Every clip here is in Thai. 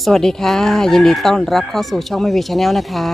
สวัสดีค่ะ ยินดีต้อนรับเข้าสู่ช่องแม่วีชาแนลนะคะ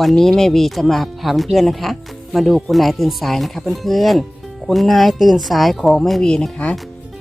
วันนี้แม่วีจะมาพาเพื่อนๆนะคะ มาดูคุณนายตื่นสายนะคะเพื่อนๆคุณนายตื่นสายของแม่วีนะคะ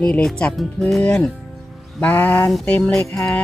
นี่เลยจับเพื่อนๆบานเต็มเลยค่ะ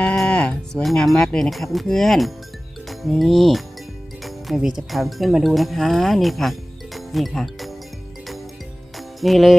สวยงามมากเลยนะคะเพื่อนๆนี่แม่วีจะพาเพื่อนมาดูนะคะนี่ค่ะ นี่ค่ะ นี่เล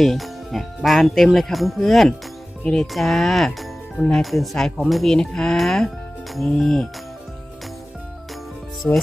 ยเนี่ยบานเต็มเลยค่ะเพื่อนๆนี่เลยจ้า คุณนายตื่นสายของแม่วีนะคะ นี่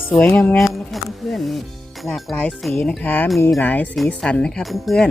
สวยๆงามๆนะคะเพื่อนๆนี่หลากหลายสีนะคะ มีหลายสีสันนะคะเพื่อน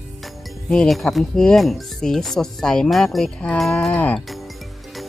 ๆนี่เลยค่ะเพื่อนๆสีสดใสมากเลยค่ะ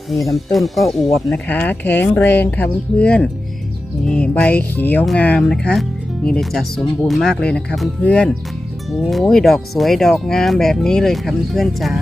นี่ลำต้นก็อวบนะคะ แข็งแรงค่ะเพื่อนๆนี่ใบเขียวงามนะคะ นี่เลยจัดสมบูรณ์มากเลยนะคะเพื่อนๆโอ้ยดอกสวยดอกงามแบบนี้เลยค่ะเพื่อนๆจ๋า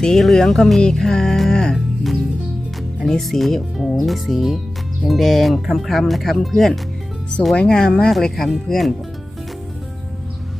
สีเหลืองก็มีค่ะอืมอันนี้สีโอ้โหนี่สีแดงๆคล้ำๆนะคะเพื่อนๆสวยงามมากเลยค่ะเพื่อน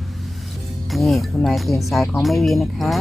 ๆนี่คุณนายตื่นสายของแม่วีนะคะ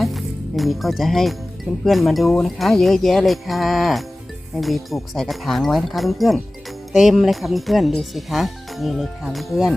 แม่วีก็จะให้เพื่อนๆมาดูนะคะ เยอะแยะเลยค่ะแม่วีปลูกใส่กระถางไว้นะคะเพื่อนๆเต็มเลยค่ะเพื่อนๆดูสิคะนี่เลยค่ะเพื่อน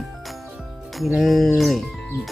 ๆนี่เลยอืม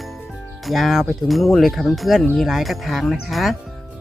ยาวไปถึงนู่นเลยค่ะเพื่อนๆมีหลายกระถางนะคะ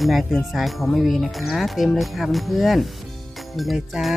คุณนายตื่นสายของไม่วีนะคะ เต็มเลยค่ะเพื่อนๆนี่เลยจ้า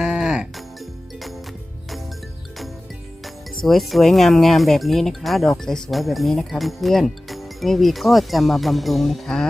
สวยสวยงามงามๆแบบนี้นะคะ ดอกสวยๆแบบนี้นะคะเพื่อนๆไม่วีก็จะมาบำรุงนะคะ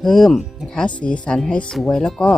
เพิ่มนะคะสีสันให้สวยแล้วก็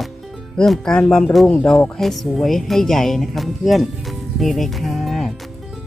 เพิ่มการบำรุงดอกให้สวยให้ใหญ่นะคะเพื่อนๆนี่เลยค่ะ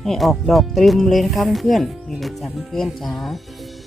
ให้ออกดอกตริมเลยนะคะเพื่อนๆนี่เลยจ้าเพื่อนๆจ้า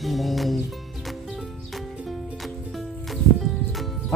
นี่เลย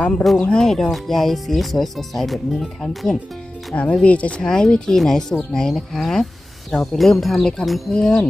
ความรุงให้ดอกใหญ่สีสวยสดใสแบบนี้นะคะเพื่อนแม่วีจะใช้วิธีไหนสูตรไหนนะคะ เราไปเริ่มทำเลยค่ะเพื่อน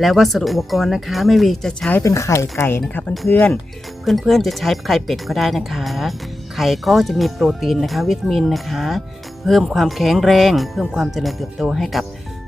แล้ววัสดุอุปกรณ์นะคะแม่วีจะใช้เป็นไข่ไก่นะคะเพื่อนๆเพื่อนๆจะใช้ไข่เป็ดก็ได้นะคะ ไข่ก็จะมีโปรตีนนะคะ วิตามินนะคะ เพิ่มความแข็งแรง เพิ่มความเจริญเติบโตให้กับ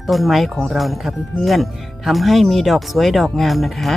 ต้นไม้ของเรานะคะเพื่อนๆทำให้มีดอกสวยดอกงามนะคะ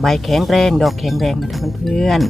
ใบแข็งแรง ดอกแข็งแรงนะคะเพื่อน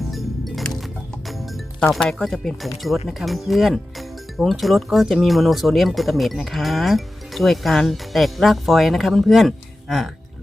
ๆต่อไปก็จะเป็นผงชูรสนะคะเพื่อนผงชูรสก็จะมีโมโนโซเดียมกลูตาเมตนะคะ ช่วยการแตกรากฟอยนะคะเพื่อนๆอ่า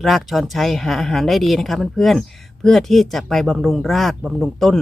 รากชอนชัยหาอาหารได้ดีนะคะเพื่อนๆเพื่อที่จะไปบำรุงรากบำรุงต้น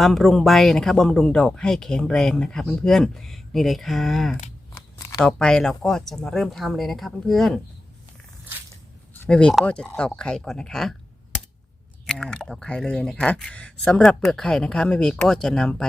บำรุงใบนะคะบำรุงดอกให้แข็งแรงนะคะเพื่อนๆนี่เลยค่ะ ต่อไปเราก็จะมาเริ่มทำเลยนะคะเพื่อนๆแม่วีก็จะตอกไข่ก่อนนะคะ ตอกไข่เลยนะคะสำหรับเปลือกไข่นะคะแม่วีก็จะนำไป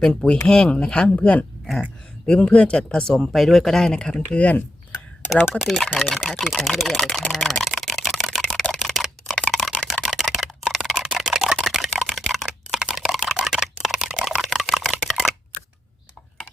เป็นปุ๋ยแห้งนะคะเพื่อนๆหรือเพื่อนๆจะผสมไปด้วยก็ได้นะคะเพื่อนๆเราก็ตีไข่นะคะตีไข่ให้ละเอียดเลยค่ะ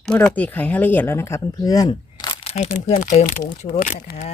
เมื่อเราตีไข่ให้ละเอียดแล้วนะคะเพื่อนๆให้เพื่อนๆเติมผงชูรสนะคะ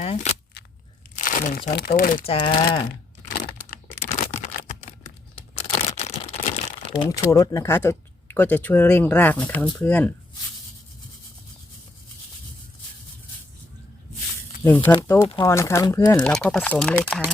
หนึ่งช้อนโต๊ะเลยจ้า ผงชูรสนะคะจะก็จะช่วยเร่งรากนะคะเพื่อนๆหนึ่งช้อนโต๊ะพอนะคะเพื่อนๆแล้วก็ผสมเลยค่ะ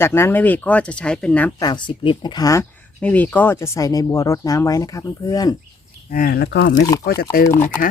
จากนั้นแม่วีก็จะใช้เป็นน้ำเปล่า 10 ลิตรนะคะแม่วีก็จะใส่ในบัวรดน้ำไว้นะคะเพื่อนๆอ่าแล้วก็แม่วีก็จะเติมนะคะ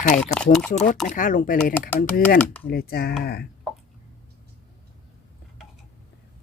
ไข่กับผงชูรสนะคะ ลงไปเลยนะคะเพื่อนๆนี่เลยจ้า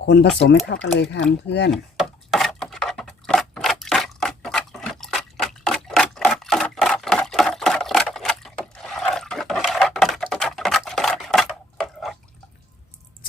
คนผสมให้เข้ากันเลยค่ะเพื่อน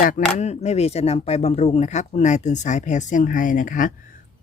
จากนั้นแม่เวจะนำไปบำรุงนะคะ คุณนายตื่นสายแพรเซี่ยงไฮ้นะคะ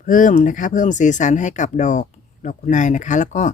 เพิ่มนะคะ เพิ่มสีสันให้กับดอกดอกคุณนายนะคะ แล้วก็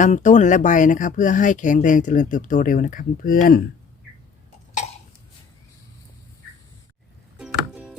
ลำต้นและใบนะคะ เพื่อให้แข็งแรงเจริญเติบโตเร็วนะคะเพื่อนๆ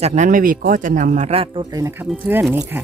จากนั้นแม่วีก็จะนำมาราดรถเลยนะคะเพื่อนๆนี่ค่ะ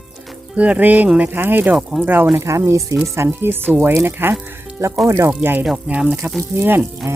เพื่อเร่งนะคะให้ดอกของเรานะคะ มีสีสันที่สวยนะคะ แล้วก็ดอกใหญ่ดอกงามนะคะเพื่อนๆอ่า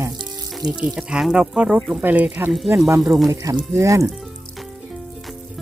มีกี่กระถางเราก็รดลงไปเลยค่ะเพื่อนบำรุงเลยค่ะเพื่อน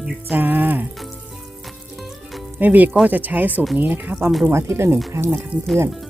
นี่จ้าแม่วีก็จะใช้สูตรนี้นะคะบำรุงอาทิตย์ละหนึ่งครั้งนะคะเพื่อนๆ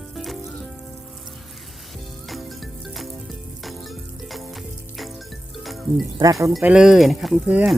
รัดลงไปเลยนะครับเพื่อน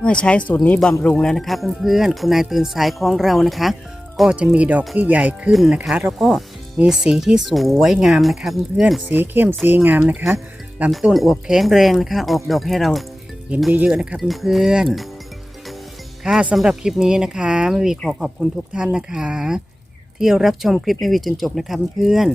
เมื่อใช้สูตรนี้บำรุงแล้วนะคะเพื่อนๆคุณนายตื่นสายของเรานะคะ ก็จะมีดอกที่ใหญ่ขึ้นนะคะ แล้วก็มีสีที่สวยงามนะคะเพื่อนๆสีเข้มสีงามนะคะลำต้นอวบแข็งแรงนะคะ ออกดอกให้เราเห็นเยอะๆนะคะเพื่อนๆ ค่ะสำหรับคลิปนี้นะคะแม่วีขอขอบคุณทุกท่านนะคะ ที่รับชมคลิปแม่วีจนจบนะคะเพื่อน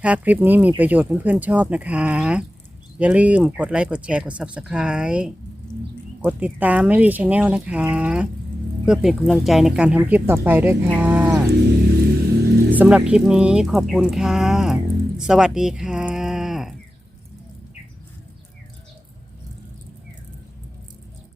ถ้าคลิปนี้มีประโยชน์เพื่อนๆชอบนะคะ อย่าลืมกดไลค์กดแชร์กด subscribe กดติดตามแม่วีชาแนลนะคะ เพื่อเป็นกำลังใจในการทำคลิปต่อไปด้วยค่ะสำหรับคลิปนี้ขอบคุณค่ะ สวัสดีค่ะ